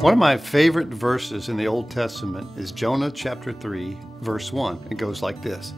One of my favorite verses in the Old Testament is Jonah chapter 3, verse 1. It goes like this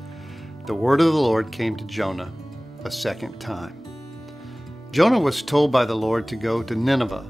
The word of the Lord came to Jonah a second time. Jonah was told by the Lord to go to Nineveh,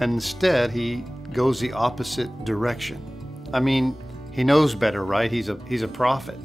and instead he goes the opposite direction. I mean, he knows better, right? He's a, he's a prophet.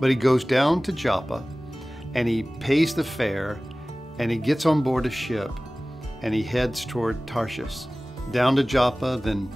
But he goes down to Joppa and he pays the fare and he gets on board a ship and he heads toward Tarshish. Down to Joppa, then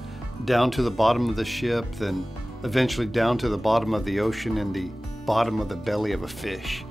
down to the bottom of the ship, then eventually down to the bottom of the ocean and the bottom of the belly of a fish.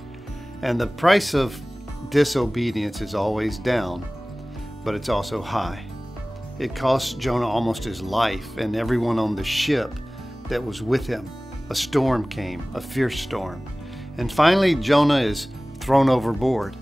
And the price of disobedience is always down, but it's also high. It cost Jonah almost his life and everyone on the ship that was with him. A storm came, a fierce storm. And finally, Jonah is thrown overboard.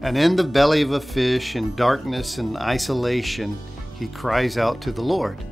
And in the belly of a fish, in darkness and isolation, he cries out to the Lord.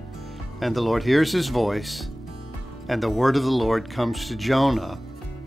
And the Lord hears his voice, and the word of the Lord comes to Jonah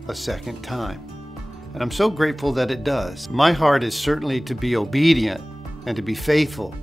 a second time. And I'm so grateful that it does. My heart is certainly to be obedient and to be faithful,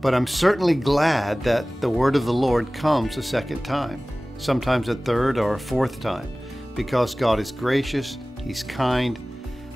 but I'm certainly glad that the word of the Lord comes a second time, sometimes a third or a fourth time, because God is gracious, He's kind.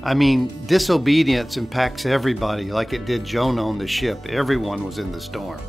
I mean, disobedience impacts everybody like it did Jonah on the ship. Everyone was in the storm.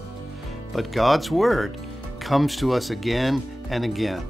But God's word comes to us again and again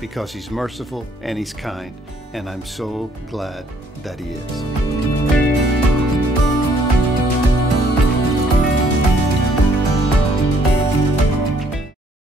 because He's merciful and He's kind. And I'm so glad that He is.